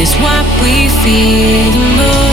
is what we feel the most.